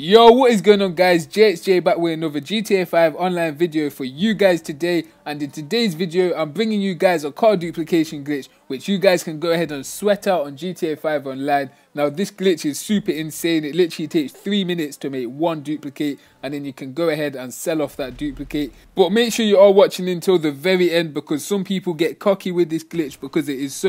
Yo, what is going on guys? JXJ back with another GTA 5 online video for you guys today and in today's video I'm bringing you guys a car duplication glitch which you guys can go ahead and sweat out on GTA 5 online. Now this glitch is super insane, it literally takes 3 minutes to make one duplicate and then you can go ahead and sell off that duplicate. But make sure you are watching until the very end because some people get cocky with this glitch because it is so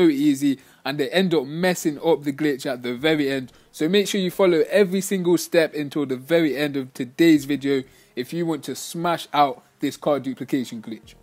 easy and they end up messing up the glitch at the very end. So make sure you follow every single step until the very end of today's video if you want to smash out this car duplication glitch.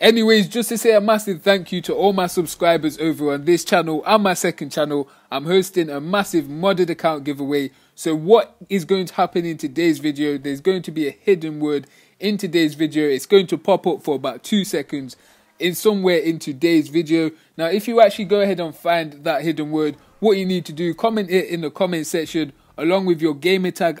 Anyways, just to say a massive thank you to all my subscribers over on this channel and my second channel. I'm hosting a massive modded account giveaway. So what is going to happen in today's video? There's going to be a hidden word in today's video. It's going to pop up for about two seconds in somewhere in today's video. Now, if you actually go ahead and find that hidden word, what you need to do, comment it in the comment section along with your gamer tag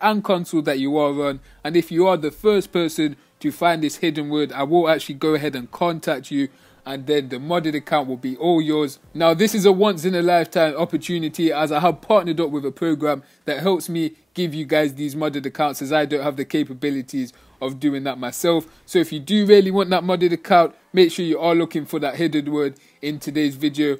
and console that you are on. And if you are the first person to find this hidden word, I will actually go ahead and contact you and then the modded account will be all yours. Now, this is a once in a lifetime opportunity as I have partnered up with a program that helps me give you guys these modded accounts as I don't have the capabilities of doing that myself. So if you do really want that modded account, make sure you are looking for that hidden word in today's video.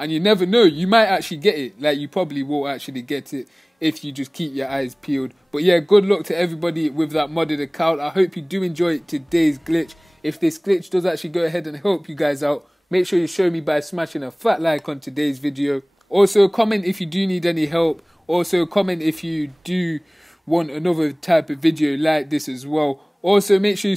And you never know, you might actually get it. Like you probably will actually get it if you just keep your eyes peeled. But yeah, good luck to everybody with that modded account. I hope you do enjoy today's glitch. If this glitch does actually go ahead and help you guys out, make sure you show me by smashing a fat like on today's video. Also, comment if you do need any help. Also, comment if you do want another type of video like this as well. Also, make sure you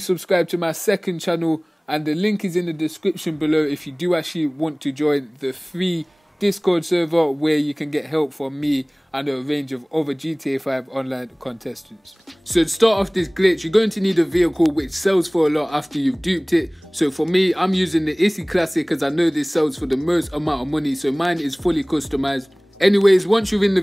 subscribe to my second channel, and the link is in the description below if you do actually want to join the free Discord server where you can get help from me and a range of other GTA 5 online contestants. So to start off this glitch, you're going to need a vehicle which sells for a lot after you've duped it. So for me, I'm using the Issi Classic because I know this sells for the most amount of money, so mine is fully customized. Anyways, once you're in the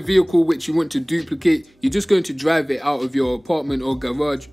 vehicle which you want to duplicate, you're just going to drive it out of your apartment or garage.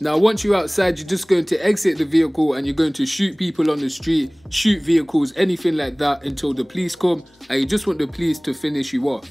Now, once you're outside, you're just going to exit the vehicle and you're going to shoot people on the street, shoot vehicles, anything like that until the police come and you just want the police to finish you off.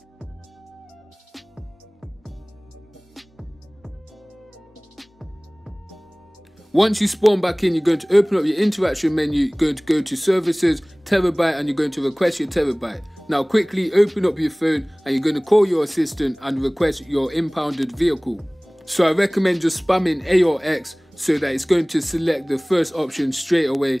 Once you spawn back in, you're going to open up your interaction menu, you're going to go to services, Terrorbyte, and you're going to request your Terrorbyte. Now quickly open up your phone and you're going to call your assistant and request your impounded vehicle. So I recommend just spamming A or X so that it's going to select the first option straight away.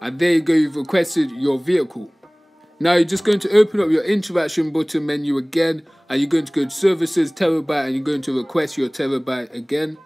And there you go, you've requested your vehicle. Now you're just going to open up your interaction button menu again and you're going to go to services Terrorbyte and you're going to request your Terrorbyte again.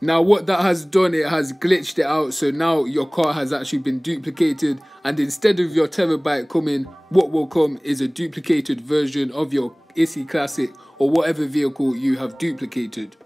Now what that has done, it has glitched it out so now your car has actually been duplicated and instead of your Terrorbyte coming, what will come is a duplicated version of your Issi Classic or whatever vehicle you have duplicated.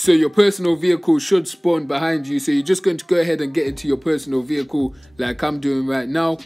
So your personal vehicle should spawn behind you. So you're just going to go ahead and get into your personal vehicle like I'm doing right now.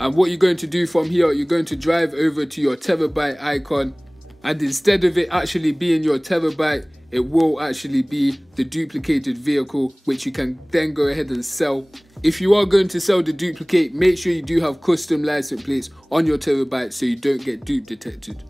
And what you're going to do from here, you're going to drive over to your Terrorbyte icon. And instead of it actually being your Terrorbyte, it will actually be the duplicated vehicle, which you can then go ahead and sell. If you are going to sell the duplicate, make sure you do have custom license plates on your Terrorbyte so you don't get dupe detected.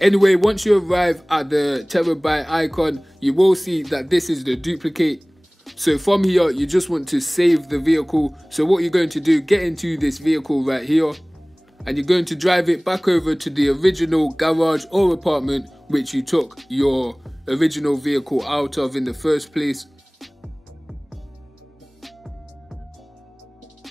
Anyway, once you arrive at the Terrorbyte icon, you will see that this is the duplicate. So from here, you just want to save the vehicle. So what you're going to do, get into this vehicle right here. And you're going to drive it back over to the original garage or apartment which you took your original vehicle out of in the first place.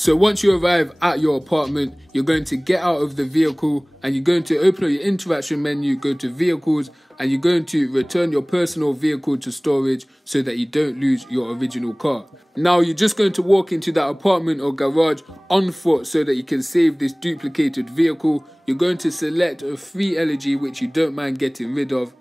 So once you arrive at your apartment, you're going to get out of the vehicle and you're going to open up your interaction menu, go to vehicles, and you're going to return your personal vehicle to storage so that you don't lose your original car. Now you're just going to walk into that apartment or garage on foot so that you can save this duplicated vehicle. You're going to select a free elegy which you don't mind getting rid of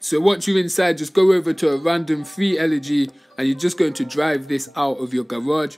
so once you're inside, just go over to a random free elegy and you're just going to drive this out of your garage.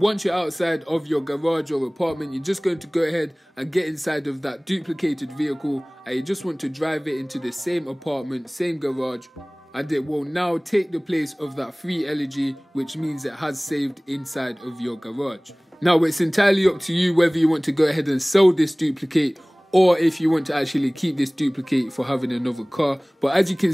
Once you're outside of your garage or apartment, you're just going to go ahead and get inside of that duplicated vehicle and you just want to drive it into the same apartment, same garage, and it will now take the place of that free elegy, which means it has saved inside of your garage. Now, it's entirely up to you whether you want to go ahead and sell this duplicate or if you want to actually keep this duplicate for having another car. But as you can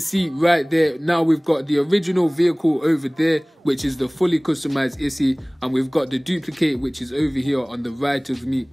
see right there now we've got the original vehicle over there which is the fully customized Issi and we've got the duplicate which is over here on the right of me.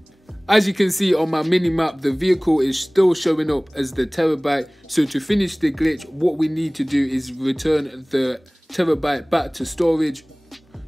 As you can see on my mini map the vehicle is still showing up as the Terrorbyte. so to finish the glitch what we need to do is return the Terrorbyte back to storage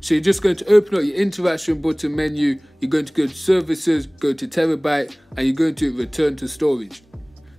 so you're just going to open up your interaction button menu, you're going to go to services, go to Terrorbyte, and you're going to return to storage.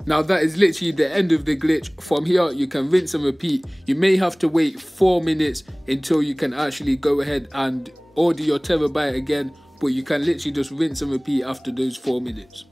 Now that is literally the end of the glitch. From here, you can rinse and repeat. You may have to wait 4 minutes until you can actually go ahead and order your Terrorbyte again, but you can literally just rinse and repeat after those 4 minutes.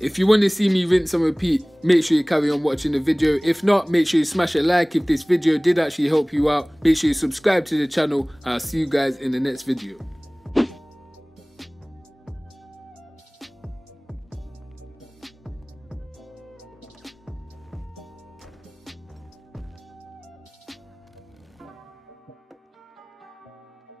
If you want to see me rinse and repeat, make sure you carry on watching the video. If not, make sure you smash a like if this video did actually help you out. Make sure you subscribe to the channel. I'll see you guys in the next video.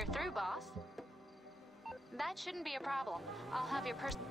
You're through, boss. That shouldn't be a problem. I'll have your person.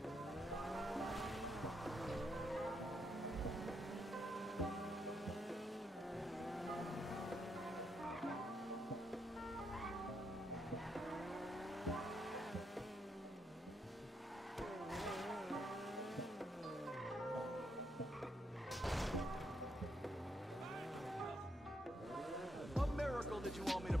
Did you want me to